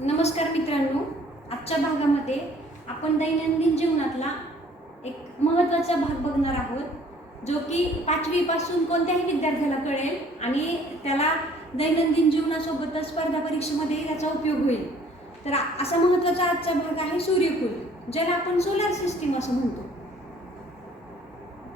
नमस्कार मित्रांनो आजच्या भागामध्ये आपण दैनंदिन जीवनातला एक महत्त्वाचा भाग बघणार आहोत जो की पाचवीपासून कोणत्याही विद्यार्थ्याला कळेल आणि त्याला दैनंदिन जीवनासोबतच स्पर्धा परीक्षेमध्ये त्याचा उपयोग होईल. तर असा महत्त्वाचा आजचा भाग आहे सूर्यकुल ज्याला आपण सोलार सिस्टीम असं म्हणतो.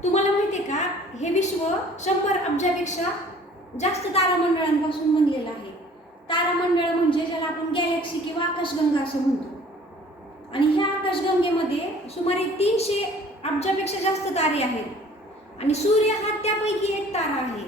तुम्हाला माहिती आहे का हे विश्व शंभर अब्जापेक्षा जास्त तारामंडळांपासून बनले आहे तारामंडळ म्हणजे ज्याला आपण गॅलेक्सी किंवा आकाशगंगा असं म्हणतो आणि ह्या आकाशगंगेमध्ये सुमारे तीनशे अब्जापेक्षा जास्त तारे आहेत. आणि सूर्य हा त्यापैकी एक तारा आहे.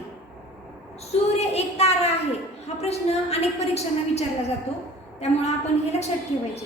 सूर्य एक तारा आहे हा प्रश्न अनेक परीक्षांना विचारला जातो. त्यामुळं आपण हे लक्षात ठेवायचे.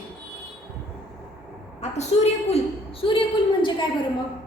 आता सूर्यकुल सूर्यकुल म्हणजे काय बरं मग?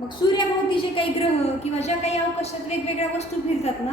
मग सूर्याभोवती जे काही ग्रह किंवा ज्या काही अवकाशात वेगवेगळ्या वस्तू फिरतात ना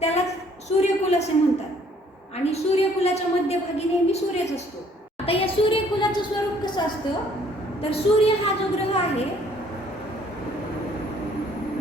त्यालाच सूर्यकुल असे म्हणतात. आणि सूर्यकुलाच्या मध्यभागी नेहमी सूर्यच असतो. आता या सूर्यकुलाचं स्वरूप कसं असतं? तर सूर्य हा जो ग्रह आहे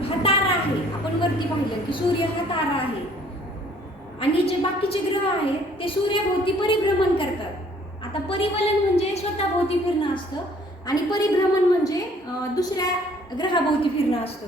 हा तारा आहे. आपण वरती पाहिलं की सूर्य हा तारा आहे. आणि जे बाकीचे ग्रह आहेत ते सूर्याभोवती परिभ्रमण करतात. आता परिवलन म्हणजे स्वतःभोवती फिरणं असतं आणि परिभ्रमण म्हणजे दुसऱ्या ग्रहाभोवती फिरणं असतं.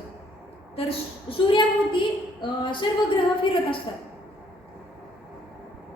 तर सूर्याभोवती सर्व ग्रह फिरत असतात.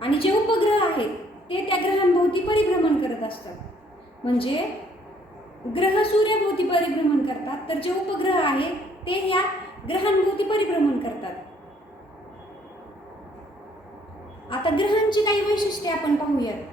आणि जे उपग्रह आहेत ते त्या ग्रहांभोवती परिभ्रमण करत असतात. म्हणजे ग्रह सूर्याभोवती परिभ्रमण करतात तर जे उपग्रह आहेत ते ह्या ग्रहांभोवती परिभ्रमण करतात. आता ग्रहांची काही वैशिष्ट्ये आपण पाहूयात.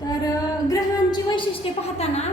तर ग्रहांची वैशिष्ट्ये पाहताना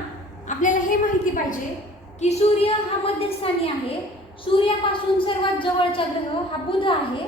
आपल्याला हे माहिती पाहिजे की सूर्य हा मध्यस्थानी आहे. सूर्यापासून सर्वात जवळचा ग्रह हा बुध आहे.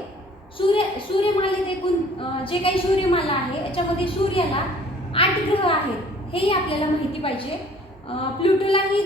सूर्य सूर्यमालेत एकूण जे काही सूर्यमाला आहे याच्यामध्ये सूर्याला आठ ग्रह आहेत हेही आपल्याला माहिती पाहिजे. प्लुटोलाही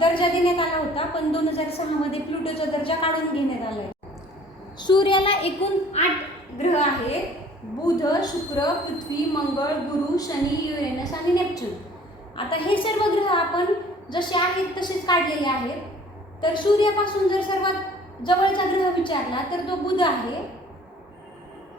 दर्जा देण्यात आला होता पण दोन हजार सहामध्ये प्लुटोचा दर्जा काढून घेण्यात आला आहे सूर्याला एकूण आठ ग्रह आहेत बुध शुक्र पृथ्वी मंगळ गुरु शनी युरेनस आणि नेपच्यून. आता हे सर्व ग्रह आपण जसे आहेत तसेच काढलेले आहेत. तर सूर्यापासून जर सर्वात जवळचा ग्रह विचारला तर तो बुध आहे.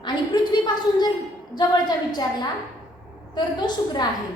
आणि पृथ्वीपासून जर जवळचा विचारला तर तो शुक्र आहे.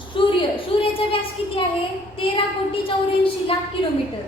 सूर्य सूर्याचा व्यास किती आहे? तेरा कोटी चौऱ्याऐंशी लाख किलोमीटर.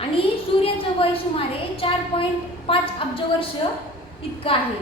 आणि सूर्याचं वय सुमारे चार पॉईंट पाच अब्ज वर्ष इतकं आहे.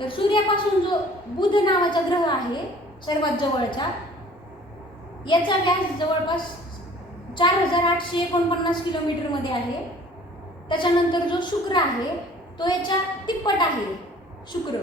तर सूर्यापासून जो बुध नावाचा ग्रह आहे सर्वात जवळचा याचा व्यास जवळपास चार हजार आठशे एकोणपन्नास किलोमीटरमध्ये आहे. त्याच्यानंतर जो शुक्र आहे तो याच्या तिप्पट आहे शुक्र.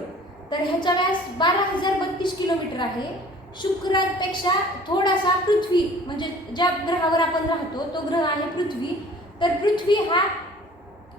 तर ह्याचा व्यास बारा हजार बत्तीस किलोमीटर आहे. शुक्रापेक्षा थोडासा पृथ्वी म्हणजे ज्या ग्रहावर आपण राहतो तो ग्रह आहे पृथ्वी. तर पृथ्वी हा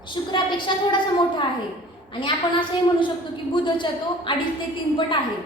शुक्रापेक्षा थोडासा मोठा आहे. आणि आपण असंही म्हणू शकतो की बुधचा तो अडीच ते तीनपट आहे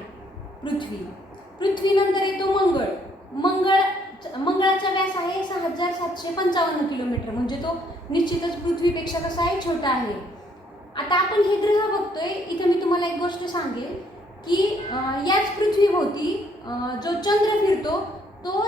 पृथ्वी. पृथ्वीनंतर येतो मंगळ. मंगळ मंगळाचा व्यास आहे सहा हजार सातशे पंचावन्न किलोमीटर म्हणजे तो निश्चितच पृथ्वीपेक्षा कसा आहे छोटा आहे. आता आपण हे ग्रह बघतोय इथे मी तुम्हाला एक गोष्ट सांगेल की याच पृथ्वीभोवती जो चंद्र फिरतो तो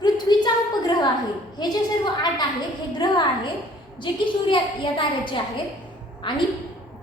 पृथ्वीचा उपग्रह आहे. हे जे सर्व आठ आहेत हे ग्रह आहेत जे की सूर्य या ताऱ्याचे आहेत. आणि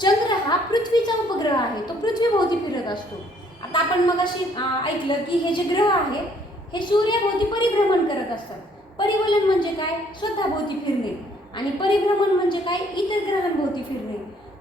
चंद्र हा पृथ्वीचा उपग्रह आहे तो पृथ्वीभोवती फिरत असतो. आता आपण मग अशी ऐकलं की हे जे ग्रह आहेत हे सूर्याभोवती परिभ्रमण करत असतात. परिवलन म्हणजे काय? स्वतःभोवती फिरणे. आणि परिभ्रमण म्हणजे काय? इतर ग्रहांभोवती फिरणे.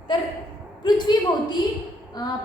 तर पृथ्वीभोवती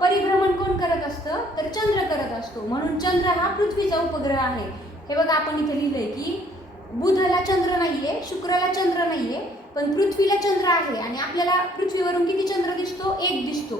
परिभ्रमण कोण करत असतं? तर चंद्र करत असतो. म्हणून चंद्र हा पृथ्वीचा उपग्रह आहे. हे बघा आपण इथे लिहिलंय की बुधला चंद्र नाहीये शुक्राला चंद्र नाहीये पण पृथ्वीला चंद्र आहे आणि आपल्याला पृथ्वीवरून किती चंद्र दिसतो? एक दिसतो.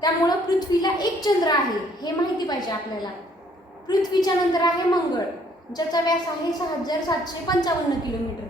त्यामुळं पृथ्वीला एक चंद्र आहे. हे माहिती पाहिजे आपल्याला. पृथ्वीच्या नंतर आहे मंगळ. ज्याचा व्यास आहे सहा हजार सातशे पंचावन्न किलोमीटर.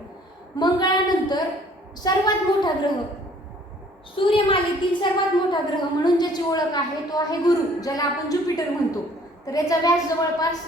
मंगळानंतर सर्वात मोठा ग्रह सूर्यमालेतील सर्वात मोठा ग्रह म्हणून ज्याची ओळख आहे तो आहे गुरु ज्याला आपण ज्युपिटर म्हणतो. तर याचा व्यास जवळपास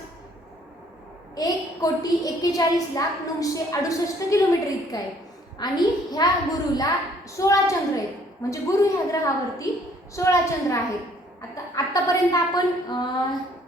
एक कोटी एक्केचाळीस लाख नऊशे अडुसष्ट किलोमीटर इतका आहे. आणि ह्या गुरुला सोळा चंद्र आहेत. म्हणजे गुरु ह्या ग्रहावरती सोळा चंद्र आहेत. आता आत्तापर्यंत आपण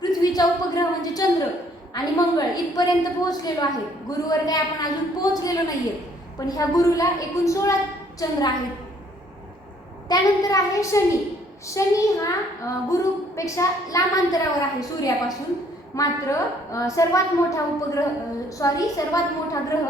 पृथ्वीचा उपग्रह म्हणजे चंद्र आणि मंगळ इथपर्यंत पोहोचलेलो आहे. गुरुवर काय आपण अजून पोहोचलेलो नाही आहेत पण ह्या गुरुला एकूण सोळा चंद्र आहेत. आहे शनी. शनी हा गुरुपेक्षा लांब अंतरावर आहे सूर्यापासून. मात्र सर्वात मोठा उपग्रह सॉरी सर्वात मोठा ग्रह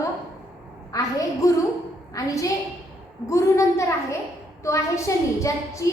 आहे गुरु. आणि जे गुरुनंतर आहे तो आहे शनी ज्याची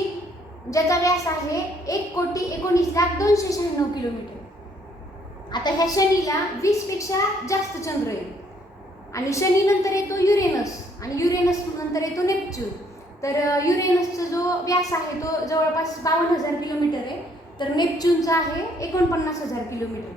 ज्याचा व्यास आहे एक कोटी एकोणीस लाख दोनशे शहाण्णव किलोमीटर. आता ह्या शनीला वीसपेक्षा जास्त चंद्र आहे आणि शनीनंतर येतो युरेनस. आणि युरेनस नंतर येतो नेपच्यून. तर युरेनसचा जो व्यास आहे तो जवळपास बावन्न हजार किलोमीटर आहे. तर नेपच्यूनचा आहे एकोणपन्नास हजार किलोमीटर.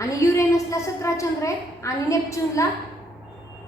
आणि युरेनसला सतरा चंद्र आहेत आणि नेपच्यूनला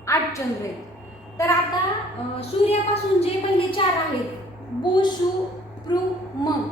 आठ चंद्र आहेत. तर आता सूर्यापासून जे पहिले चार आहेत बु शु मग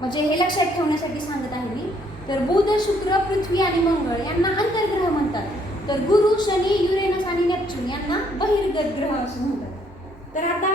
म्हणजे हे लक्षात ठेवण्यासाठी सांगत आहे मी. तर बुध शुक्र पृथ्वी आणि मंगळ यांना अंतर्ग्रह म्हणतात. तर गुरु शनी युरेनस आणि नेपच्यून यांना बहिर्गत ग्रह असं म्हणतात. तर आता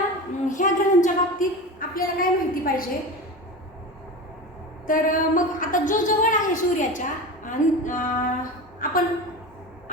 ह्या ग्रहांच्या बाबतीत आपल्याला काय माहिती पाहिजे? तर मग आता जो जवळ आहे सूर्याच्या आणि आपण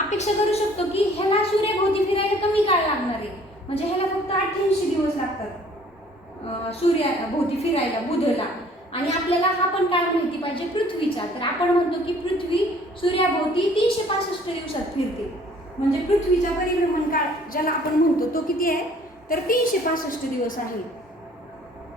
अपेक्षा करू शकतो की ह्याला सूर्यभोवती फिरायला कमी काळ लागणार आहे. म्हणजे ह्याला फक्त अठ्ठ्याऐंशी दिवस लागतात सूर्याभोवती फिरायला बुधला. आणि आपल्याला हा पण काळ माहिती पाहिजे पृथ्वीचा. तर आपण म्हणतो की पृथ्वी सूर्याभोवती तीनशे पासष्ट दिवसात फिरते. म्हणजे पृथ्वीचा परिभ्रमण काळ ज्याला आपण म्हणतो तो किती आहे? तर तीनशे पासष्ट दिवस आहे.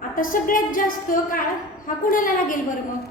आता सगळ्यात जास्त काळ हा कुणाला लागेल बरं मग?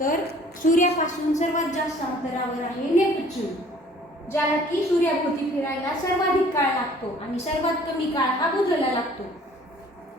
तर सूर्यापासून सर्वात जास्त अंतरावर आहे नेपच्यून ज्याला की सूर्याभोवती फिरायला सर्वाधिक काळ लागतो आणि सर्वात कमी काळ हा बुधला लागतो.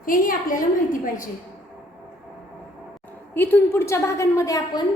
हेही आपल्याला माहिती पाहिजे. इथून पुढच्या भागांमध्ये आपण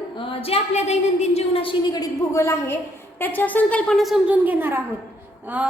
जे आपल्या दैनंदिन जीवनाशी निगडीत भूगोल आहे त्याच्या संकल्पना समजून घेणार आहोत.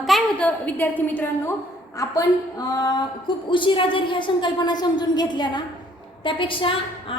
काय होतं विद्यार्थी मित्रांनो? आपण खूप उशिरा जर ह्या संकल्पना समजून घेतल्या ना त्यापेक्षा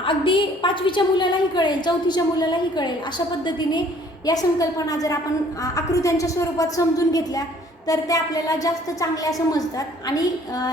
अगदी पाचवीच्या मुलालाही कळेल चौथीच्या मुलालाही कळेल अशा पद्धतीने या संकल्पना जर आपण आकृत्यांच्या स्वरूपात समजून घेतल्या तर त्या आपल्याला जास्त चांगल्या समजतात आणि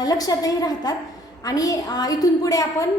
लक्षातही राहतात. आणि इथून पुढे आपण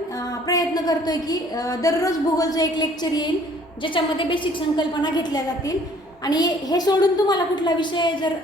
प्रयत्न प्रयत्न करतोय की दररोज भूगोलचं एक लेक्चर येईल ज्याच्यामध्ये बेसिक संकल्पना घेतल्या जातील. आणि हे सोडून तुम्हाला कुठला विषय जर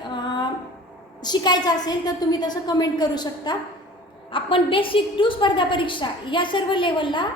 शिकायचं असेल तर तुम्ही तसं कमेंट करू शकता. आपण बेसिक टू स्पर्धा परीक्षा या सर्व लेवलला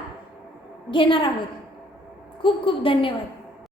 घेणार आहोत. खूप खूप धन्यवाद.